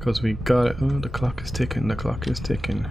Because we got it. Oh, the clock is ticking, the clock is ticking.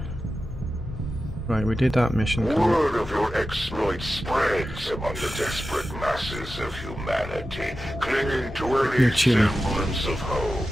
Right, we did that mission. Word of your exploits spreads among the desperate masses of humanity, clinging to You're any semblance of hope.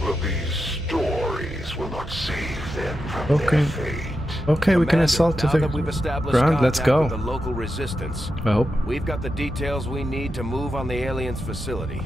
But these stories will not save them from Okay. their fate. Okay, we can Commander, assault the now that we've established ground. Let's go. the local resistance. I hope. We've got the details we need to move on the aliens' facility.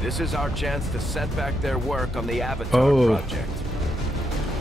This is our chance to set back their work on the Avatar Oh. project.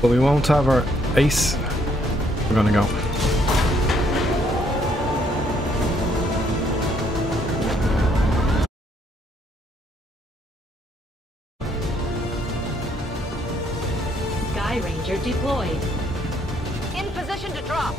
But we won't have our ace. We're gonna go. Skyranger deployed. In position to drop.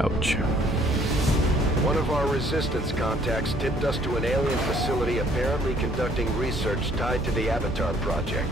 Ouch. One of our resistance contacts tipped us to an alien facility apparently conducting research tied to the Avatar project.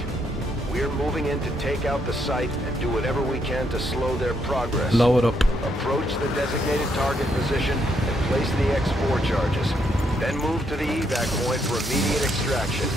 We're moving in to take out the site and do whatever we can to slow their progress. Blow it up. Approach the designated target position and place the X4 charges. Then move to the evac point for immediate extraction.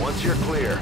Once you're clear,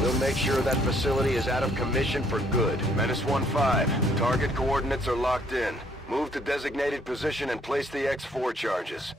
we'll make sure that facility is out of commission for good. Menace 1-5, target coordinates are locked in. Move to designated position and place the X4 charges.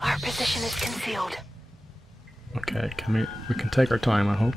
Our position is concealed. Okay, can we we can take our time, I hope.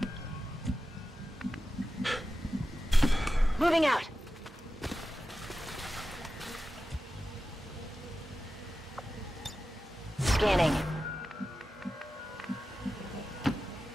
Moving out. Scanning.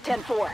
10-4.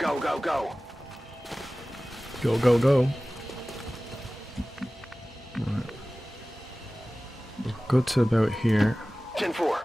Go, go, go! Go, go, go. Right. We're good to about here. 10-4.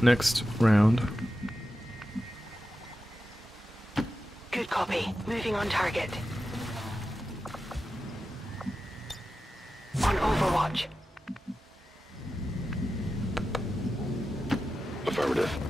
Next round. Good copy. Moving on target. On Overwatch. Affirmative.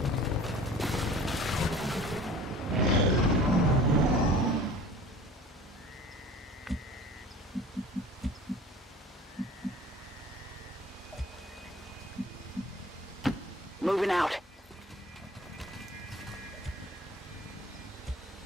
Moving out.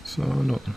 So nothing.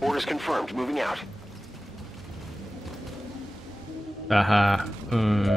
Orders confirmed, moving out. Aha. Uh.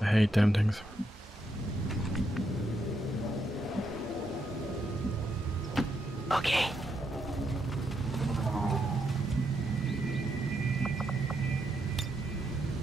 I hate damn things. Okay.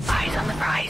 Eyes on the prize.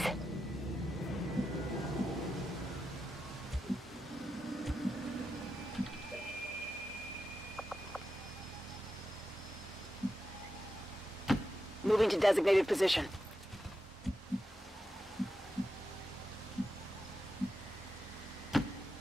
Moving to designated position.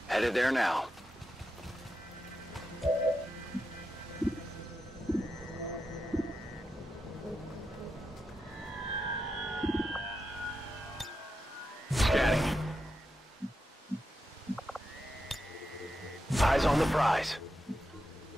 Headed there now. Scanning. Eyes on the prize.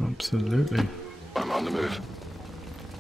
Absolutely. I'm on the move.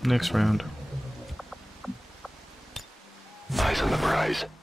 Next round. Eyes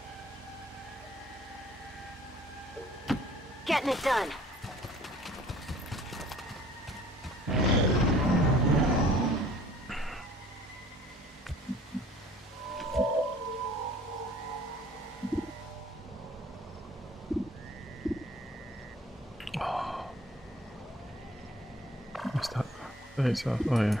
off. Oh yeah.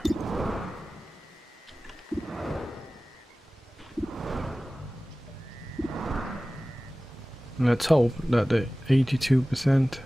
Let's hope that the 82%,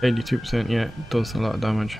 82% yeah, does a lot of damage.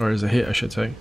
Or is a hit, I should say.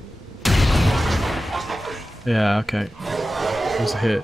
Yeah, okay. It was a hit.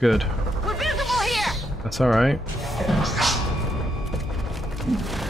Good. We're visible here! That's alright.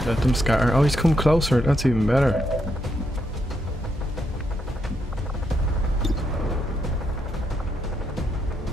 Let them scatter. Oh, he's come closer. That's even better.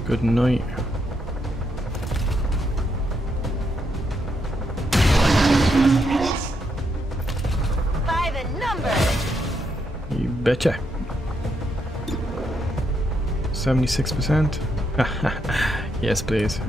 Good night. By the number! You betcha. 76%? yes, please.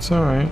That's, that's alright.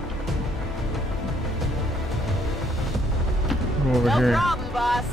Go over No here. problem, boss.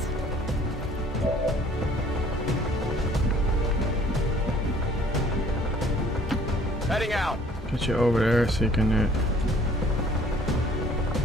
Heading out. Get you over there so you can. Uh...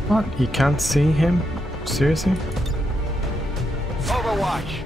What? You can't see him? Seriously? Overwatch.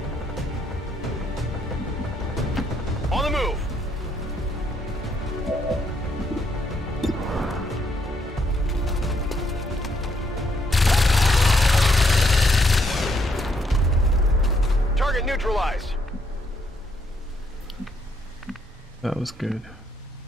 Was good.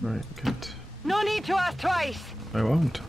Right, good. No need to ask twice. I won't.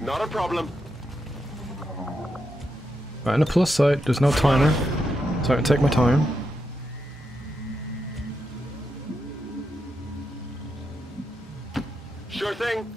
Not a problem. Right, on the plus side, there's no timer, so I can take my time. Sure thing.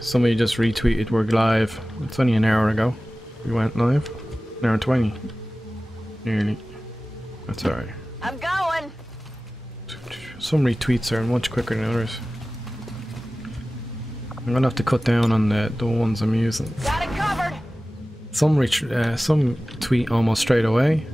Somebody just retweeted we're live. It's only an hour ago. We went live. An hour and 20. Nearly. That's alright. I'm going. Some retweets are much quicker than others. I'm gonna have to cut down on the, the ones I'm using. Got it covered. Some reach, uh, some tweet almost straight away,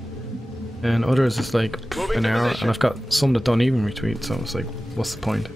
and others is like pff, an hour. position. And I've got some that don't even retweet, so it's like, what's the point?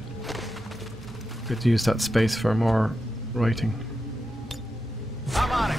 Could use that space for more writing. I'm on it.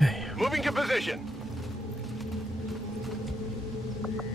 Hey. Moving to position.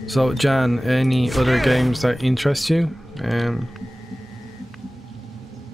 So, Jan, any other games that interest you? Um,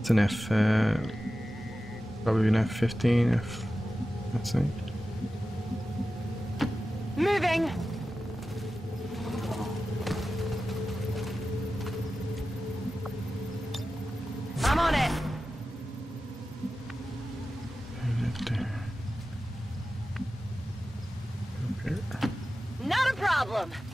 it's an F, uh, probably an F15, F, let's see. Moving.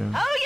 Where. Oh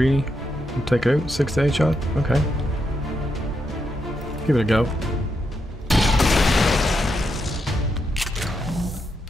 Really? Take out six to eight shot? Okay. Give it a go.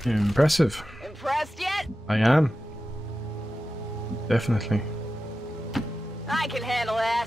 Impressive. Impressed yet? I am. Definitely. I can handle that.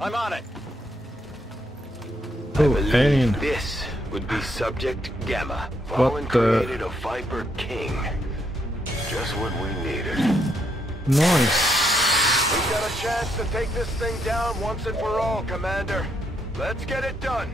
I'm on it. Oh, alien. This would be Subject Gamma. What the- created a Viper King. Just what we needed. Nice. We've got a chance to take this thing down once and for all, Commander. Let's get it done.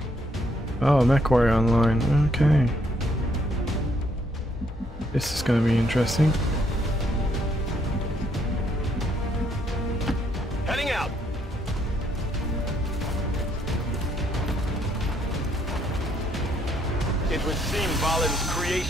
Oh, MechWarrior Online. Okay. This is going to be interesting.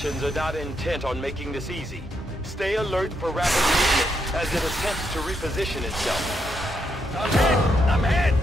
Vahlen's are not intent on making this easy. Stay alert for rapid movement as it attempts to reposition itself. I'm hit! I'm hit!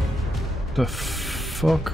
The fuck?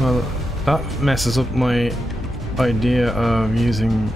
Well, that messes up my idea of using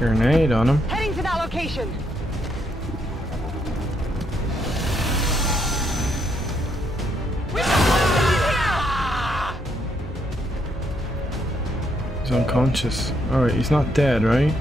grenade on him. Heading to that location. He's unconscious. Alright, he's not dead, right?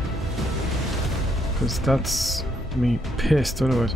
Because that's me pissed otherwise.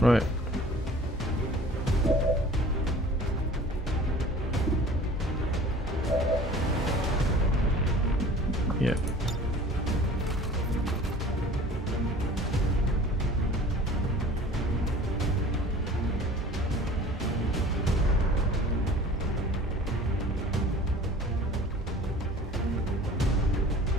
Right.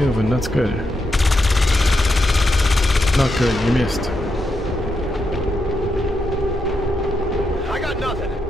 Moving, that's good. Not good, you missed. I got nothing.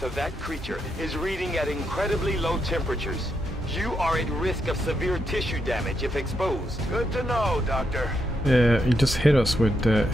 Breath of that creature is reading at incredibly low temperatures. You are at risk of severe tissue damage if exposed. Good to know, Doctor. Yeah, he just hit us with the.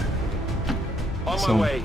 On Some- my way.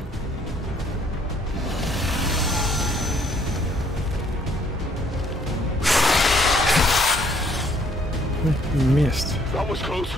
Missed. That was close.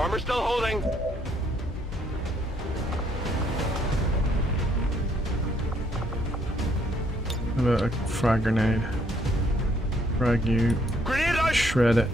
Armor still holding. How about a frag grenade? Frag you. Grenade out! Shred it.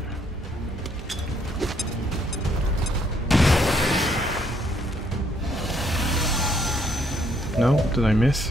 No? Did I miss?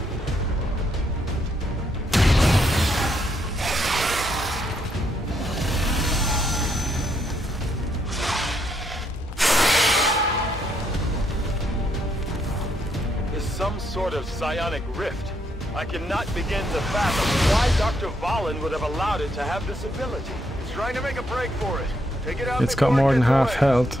Some sort of psionic rift. I cannot begin to fathom why Dr. Vahlen would have allowed it to have this ability. He's trying to make a break for it. Take it out It's got more than half away. health.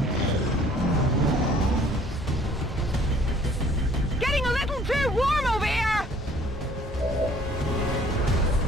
Getting a little too warm over here!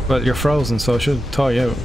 But you're frozen, so I should thaw you out.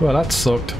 Well, that sucked.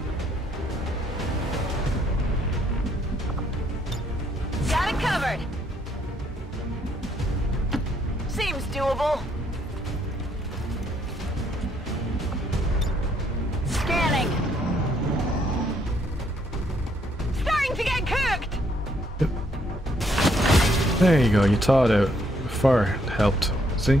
Go, you thawed out. Fire helped. See?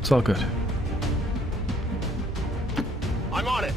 It's all good. I'm on it.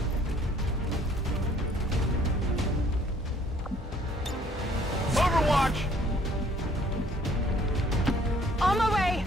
Overwatch! On my way!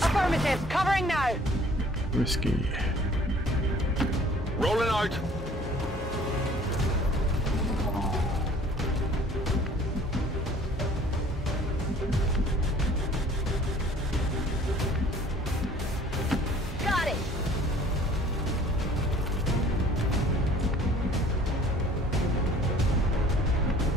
Affirmative, covering now. Whiskey.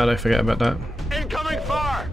How did I forget about that? Incoming fire!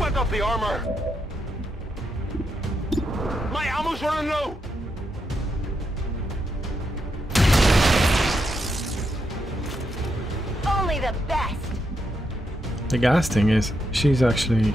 Went up the armor! My ammo's running low! Only the best. The gas thing is, she's actually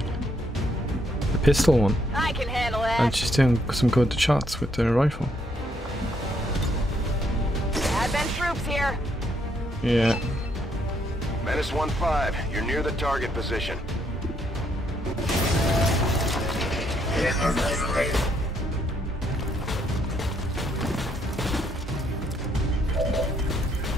the pistol one, I can handle that. and she's doing some good shots with the rifle. Advent troops here. Yeah. Menace 1-5, you're near the target position.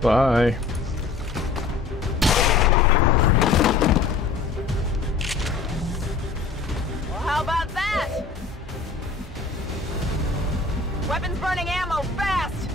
Bye. Well, how about that? Weapons burning ammo fast.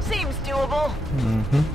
Seems doable. Mm-hmm.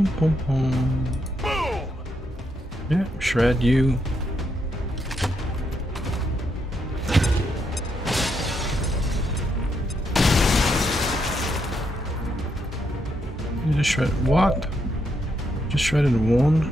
Boom, boom, boom, boom. Boom! Yeah, shred you. You just shred what? Just shredded one.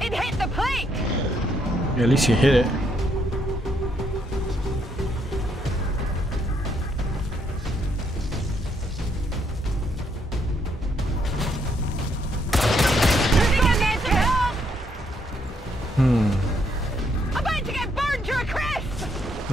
It hit the plate. Yeah, at least you hit it.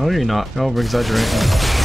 No, you're not. You're over exaggerating.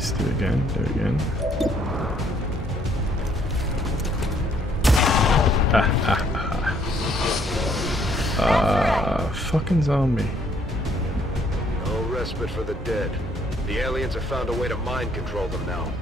Nice. Do it again. Do it again. Ah, fucking zombie. No respite for the dead. The aliens have found a way to mind control them now.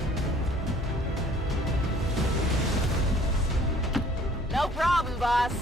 No problem, boss.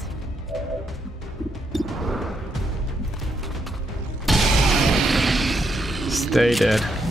Stay dead.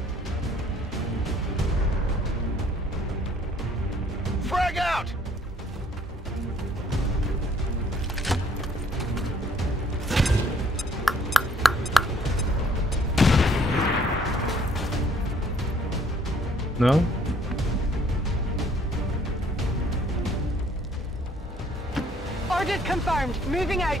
Moving out.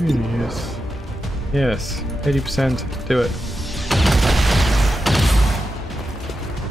Yes. Yes. 80%. Do it.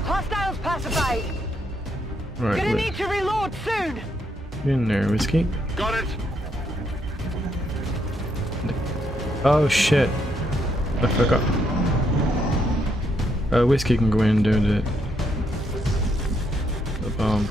Hostiles pacified. Right. Gonna wait. need to reload soon. In there, whiskey. Got it! Oh shit. I forgot. Uh, whiskey can go in and do the the bomb.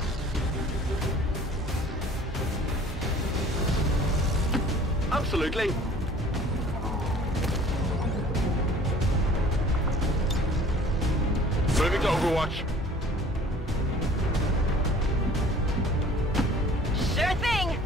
Absolutely. Moving to Overwatch. Sure thing.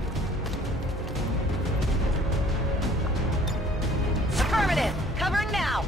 Affirmative. Covering now.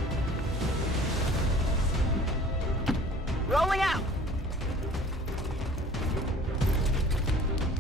Rolling out.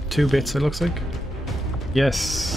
Two bits, it looks like. Yes.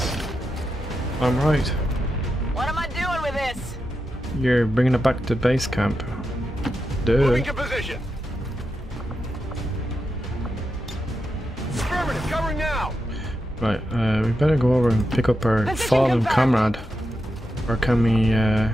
I'm right. What am I doing with this? You're bringing it back to base camp. Duh. Moving to position. Affirmative, covering now. Right, uh, we better go over and pick up our Position fallen comrade. Or can we, uh...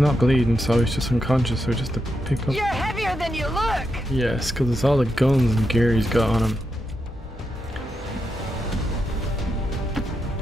not bleeding, so he's just unconscious, so just to pick up... You're heavier than you look. Yes, because it's all the guns and gear he's got on him.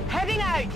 Heading out.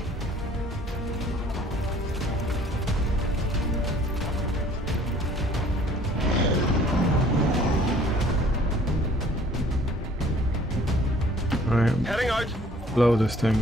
Alright, Heading out. blow this thing.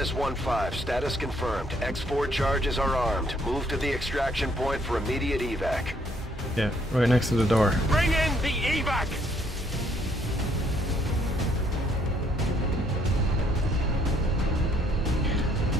Menace 1-5, status confirmed. X4 charges are armed. Move to the extraction point for immediate evac. Yeah, right next to the door. Bring in the evac!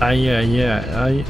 Ah, yeah, yeah, I...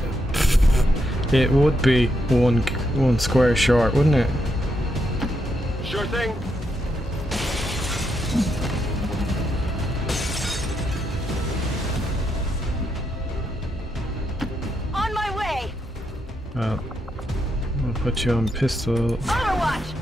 It would be one, one square short, wouldn't it? Sure thing. Uh, well, I'll put you on pistol Overwatch.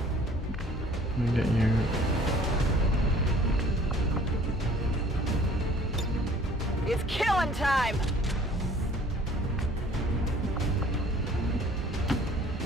and get you... It's killing time.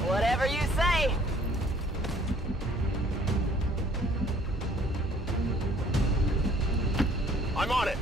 Whatever you say. I'm on it.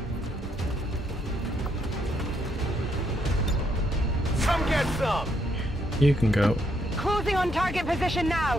You can go. Closing on target position now.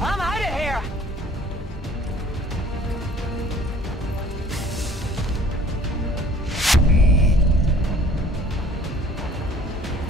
I'm out of here.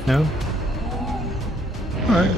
No? Alright.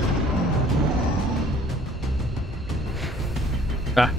Ah.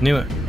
Knew it.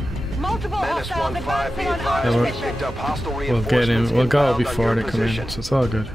Menace 1-5, be advised. we'll, picked up hostile We'll get in. We'll go before they come in, so it's all good.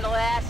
Handle that.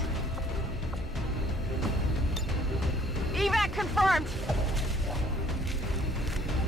Evac confirmed.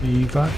Evac.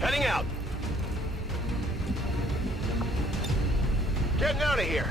Heading out. Getting out of here.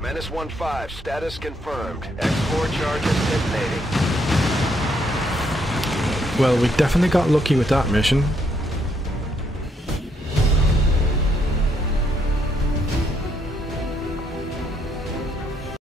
Menace 1-5, status confirmed. X4 charges detonating. Well, we definitely got lucky with that mission.